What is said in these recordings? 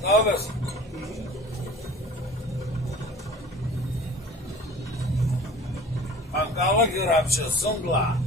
Κατάλαβες. Ακάλα γυράψε ζούγκλα.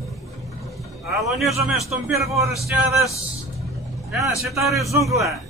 Αλωνίζομαι στον πύργο Οριστιάδες ένα σιτάρι ζούγκλα.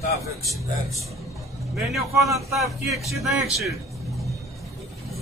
Τα 66. Με New Holland ταύκη 66.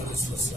Χριστός.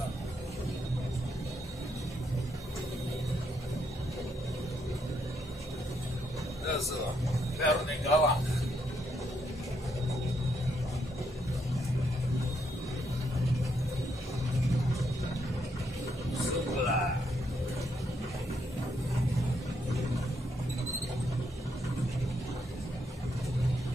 Quero o lá.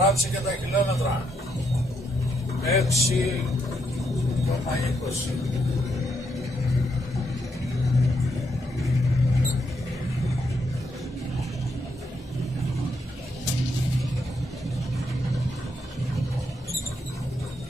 Γράψε και τα χιλιόμετρα. 6,20.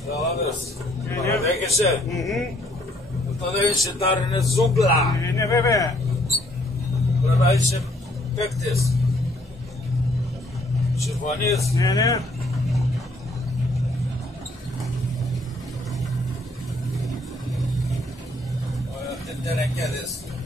Καταλάβες. Ε, ναι. Παραδέχεσαι; Μμμ. Αυτό δεν είσαι τάρι, είναι ζούγκλα. Είναι βέβαια. Πρέπει να είσαι παίκτης. Chivanis. Yeah, yeah. Oh, I get.